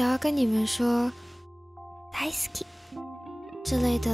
只要跟你们说“大好き”之类的，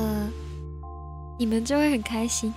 你们就会很开心。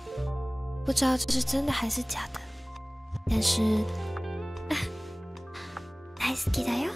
不知道这是真的还是假的，但是大好きだよ。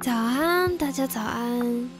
早安，大家早安。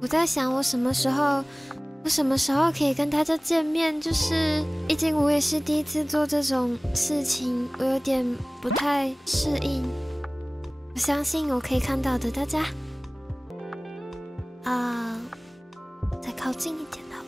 我在想，我什么时候， 我什么时候可以跟大家见面？就是毕竟我也是第一次做这种事情，我有点不太适应。我相信我可以看到的，大家。啊，再靠近一点好。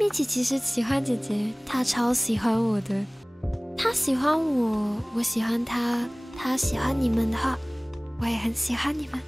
蜜琪其实喜欢姐姐，她超喜欢我的。她喜欢我，我喜欢她，她喜欢你们的话。我也很喜欢你们，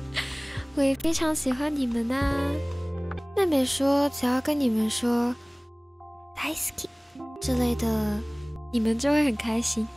我也非常喜欢你们呐。妹妹说，只要跟你们说“大好き”之类的，你们就会很开心。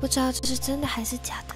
不知道这是真的还是假的，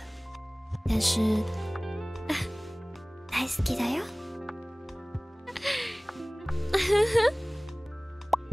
但是大好きだよ。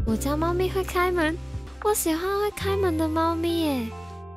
我家猫咪会开门，我喜欢会开门的猫咪耶，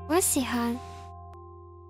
我喜欢。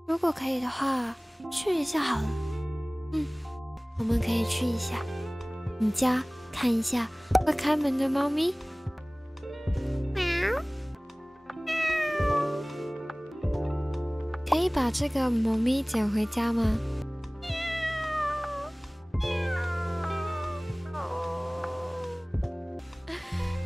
如果可以的话，去一下好了。嗯，我们可以去一下 你家看一下会开门的猫咪。喵，可以把这个猫咪捡回家吗？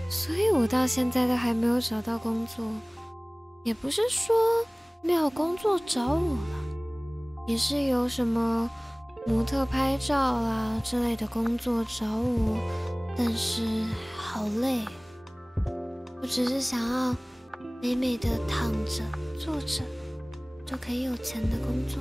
所以我到现在都还没有找到工作，也不是说。没有工作找我了，也是有什么模特拍照啊之类的工作找我，但是好累。我只是想要美美的躺着坐着就可以有钱的工作。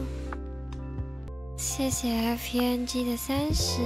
谢谢 F N G 的三十，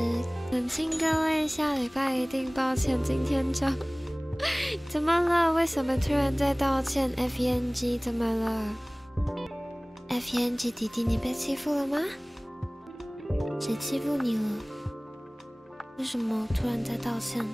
恳请各位下礼拜一定抱歉，今天就怎么了？为什么突然在道歉？F N G 怎么了？F N G 弟弟，你被欺负了吗？谁欺负你了？为什么突然在道歉？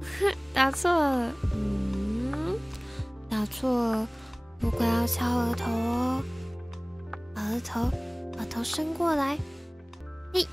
哼，打错了。嗯，打错了。不过要敲额头哦，把额头，把头伸过来。嘿，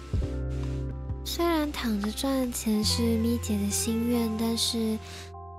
虽然躺着赚钱是咪姐的心愿，但是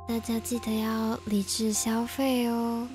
大家记得要理智消费哦。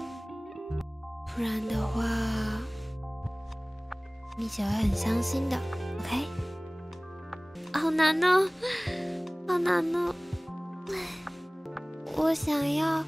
不然的话，蜜姐会很伤心的。OK，好难哦，好难哦。我想要，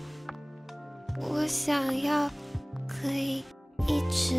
我想要可以一直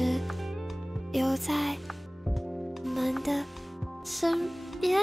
留在你们的身边。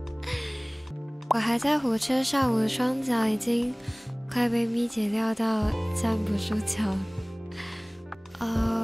我还在火车上，我的双脚已经快被咪姐撂到站不住脚。了。哦，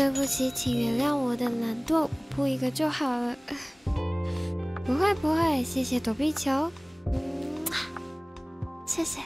对不起，请原谅我的懒惰，扑一个就好了。不会不会，谢谢躲避球，谢谢，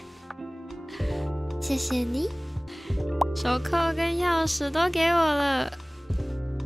谢谢你，手铐跟钥匙都给我了。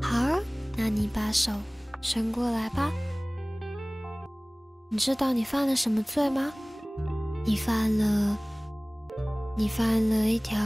好。那你把手伸过来吧。你知道你犯了什么罪吗？你犯了，你犯了一条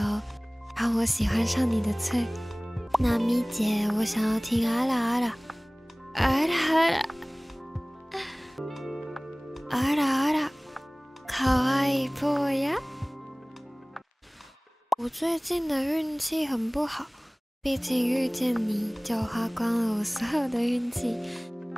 让我喜欢上你的罪。那米姐，我想要听阿拉阿拉，阿拉阿拉，阿拉阿拉，可愛いぽ呀。我最近的运气很不好。毕竟遇见你就花光了我所有的运气，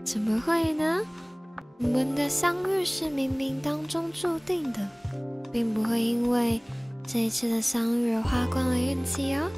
怎么会呢？我们的相遇是冥冥当中注定的，并不会因为这一次的相遇而花光了运气哦。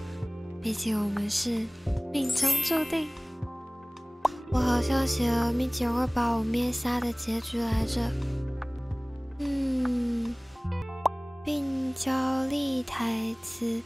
毕竟我们是命中注定。我好像写了蜜姐会把我灭杀的结局来着。嗯，病娇丽台词。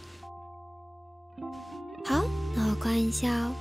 好，那我关一下哦。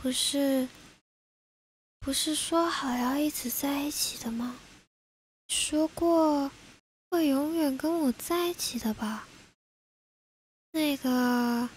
不是，不是说好要一直在一起的吗？说过会永远跟我在一起的吧？那个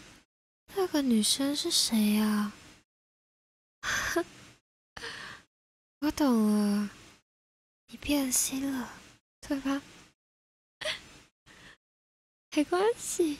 那个女生是谁呀？我懂了，你变心了，对吧？没关系，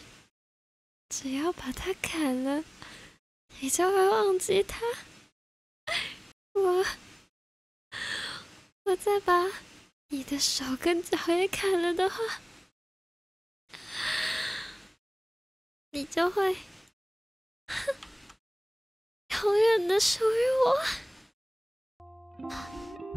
只要把它砍了，你就会忘记他。我，我再把你的手跟脚也砍了的话，你就会永远的属于我。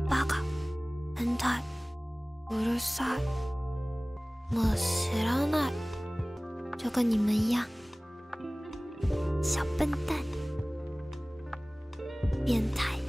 八嘎，变态，うるさい，我知らない，就跟你们一样，小笨蛋，变态。